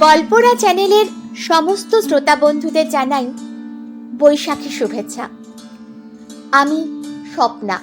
গল্পরা চ্যানেলের সমস্ত শ্রোতা বন্ধুদের জানাই বৈশাখী শুভেচ্ছা। আমি স্বপ্না।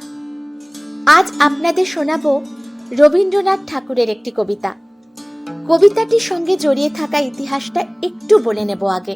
আজ আপনাদের শোনাবো রবীন্দ্রনাথ ঠাকুরের একটি কবিতা। কবিতাটির সঙ্গে জড়িয়ে থাকা ইতিহাসটা একটু বলে নেব আগে।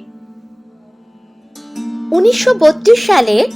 উনিশশো বত্রিশ সালে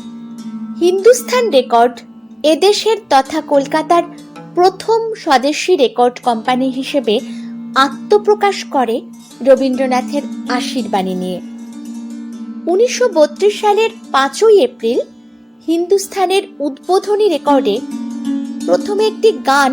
হিন্দুস্থান রেকর্ড এদেশের তথা কলকাতার প্রথম স্বদেশী রেকর্ড কোম্পানি হিসেবে আত্মপ্রকাশ করে রবীন্দ্রনাথের আশীর্বাণী নিয়ে। উনিশশো বত্রিশ সালের পাঁচই এপ্রিল হিন্দুস্থানের উদ্বোধনী রেকর্ডে প্রথমে একটি গান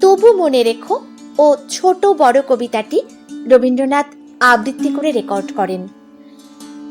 তবু মনে রেখো ও ছোট বড় কবিতাটি রবীন্দ্রনাথ আবৃত্তি করে রেকর্ড করেন।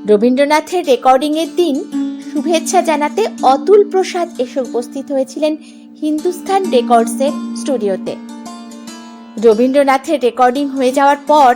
রবীন্দ্রনাথের রেকর্ডিংয়ের দিন শুভেচ্ছা জানাতে অতুল প্রসাদ এসে উপস্থিত হয়েছিলেন হিন্দুস্থান রেকর্ডসের স্টুডিওতে। রবীন্দ্রনাথের রেকর্ডিং হয়ে যাওয়ার পর,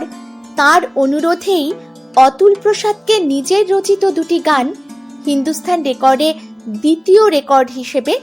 তার অনুরোধেই অতুল প্রসাদকে নিজের রচিত দুটি গান হিন্দুস্থান রেকর্ডে দ্বিতীয় রেকর্ড হিসেবে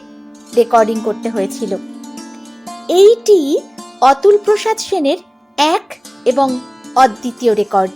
রেকর্ডিং করতে হয়েছিল। এইটি অতুল প্রসাদ সেনের এক এবং অদ্বিতীয় রেকর্ড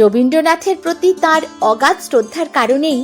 রবীন্দ্রনাথের প্রতি তার অগাধ শ্রদ্ধার কারণেই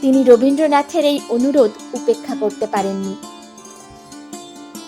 তিনি রবীন্দ্রনাথের এই অনুরোধ উপেক্ষা করতে পারেননি।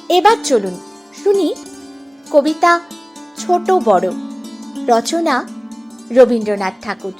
এবার চলুন শুনি কবিতা ছোট বড়। রচনা রবীন্দ্রনাথ ঠাকুর।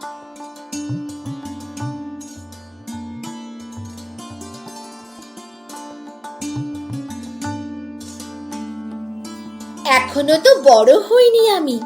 এখনও তো বড় হইনি আমি।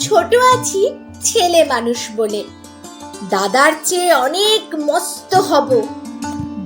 ছোট আছি ছেলে মানুষ বলে। দাদার চেয়ে অনেক মস্ত হব।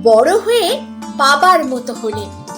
বড় হয়ে বাবার মতো হলে।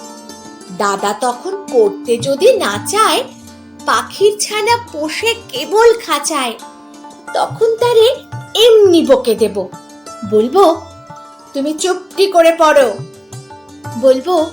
দাদা তখন করতে যদি না চায়, পাখির ছানা পোষে কেবল খাঁচায়। তখন তারে এমনি বকে দেব। বলব, তুমি চুপটি করে পড়ো। বলব,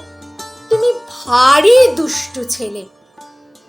তুমি ভারী দুষ্টু ছেলে।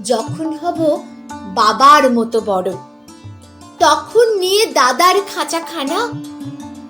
যখন হব বাবার মতো বড়। তখন নিয়ে দাদার খাঁচাখানা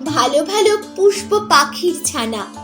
ভালো ভালো পুষ্প পাখির ছানা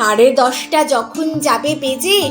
সাড়ে দশটা যখন যাবে বেজে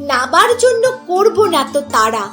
নাবার জন্য করব না তো তারা।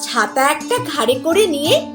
ছাতা একটা ঘাড়ে করে নিয়ে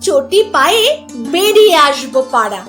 চটি পায়ে বেরিয়ে আসব পাড়া।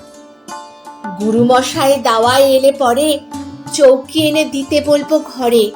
গুরুমশাই দাওয়ায় এলে পরে চৌকি এনে দিতে বলব ঘরে।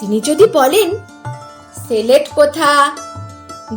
তিনি যদি বলেন, সেলেট কোথা?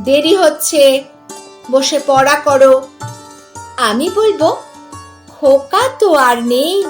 দেরি হচ্ছে, বসে পড়া করো। আমি বলব, খোকা তো আর নেই।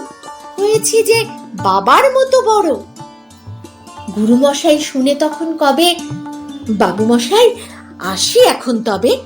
হয়েছি যে বাবার মতো বড়। গুরুমশাই শুনে তখন কবে বাবু মশাই আসি এখন তবে?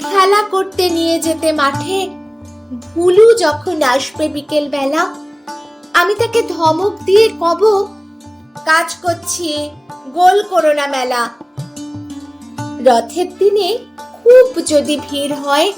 খেলা করতে নিয়ে যেতে মাঠে ভুলু যখন আসবে বিকেল বেলা আমি তাকে ধমক দিয়ে কব, কাজ করছি, গোল করো না মেলা। রথের দিনে খুব যদি ভিড় হয়,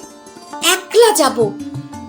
একলা যাব,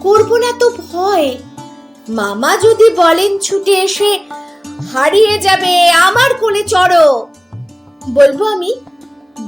করব না তো ভয়। মামা যদি বলেন ছুটে এসে, হারিয়ে যাবে আমার কোলে চড়ো। বলব আমি,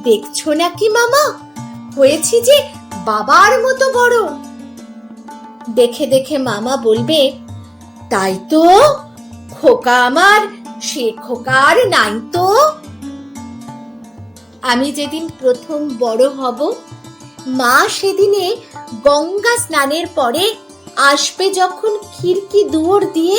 দেখছ নাকি মামা? হয়েছি যে বাবার মতো বড়। দেখে দেখে মামা বলবে, তাই তো, খোকা আমার, সে খোকার নাই তো। আমি যেদিন প্রথম বড় হব, মা সেদিনে গঙ্গা স্নানের পরে আসবে যখন খিড়কি দুয়ার দিয়ে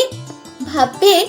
ভাববে,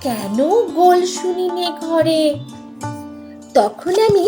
কেন গোল শুনিনে ঘরে? তখন আমি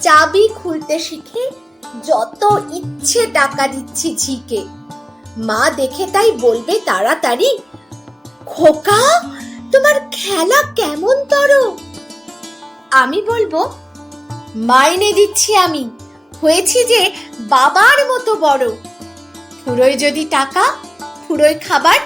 চাবি খুলতে শিখে যত ইচ্ছে টাকা দিচ্ছি ঝিকে। মা দেখে তাই বলবে তাড়াতাড়ি, খোকা, তোমার খেলা কেমন তর? আমি বলব মাইনে দিচ্ছি আমি, হয়েছি যে বাবার মতো বড়। ফুরোয় যদি টাকা, ফুরোয় খাবার,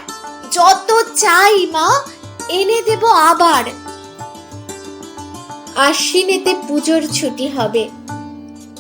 যত চাই মা, এনে দেব আবার। আশ্বিনেতে পুজোর ছুটি হবে।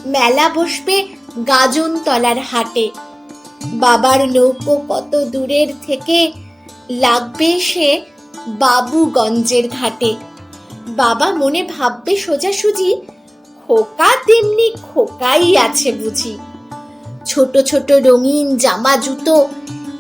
মেলা বসবে গাজন তলার হাটে। বাবার নৌকো কত দূরের থেকে লাগবে সে বাবুগঞ্জের ঘাটে। বাবা মনে ভাববে সোজাসুজি, খোকা তেমনি খোকাই আছে বুঝি। ছোট ছোট রঙিন জামা, জুতো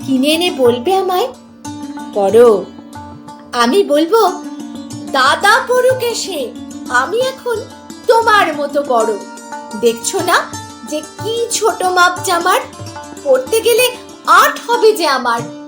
কিনে এনে বলবে আমায়? পড়ো আমি বলব, দাদা পড়ুক এসে, আমি এখন তোমার মতো বড়। দেখছ না যে কি ছোট মাপ জামার? পড়তে গেলে আট হবে যে আমার।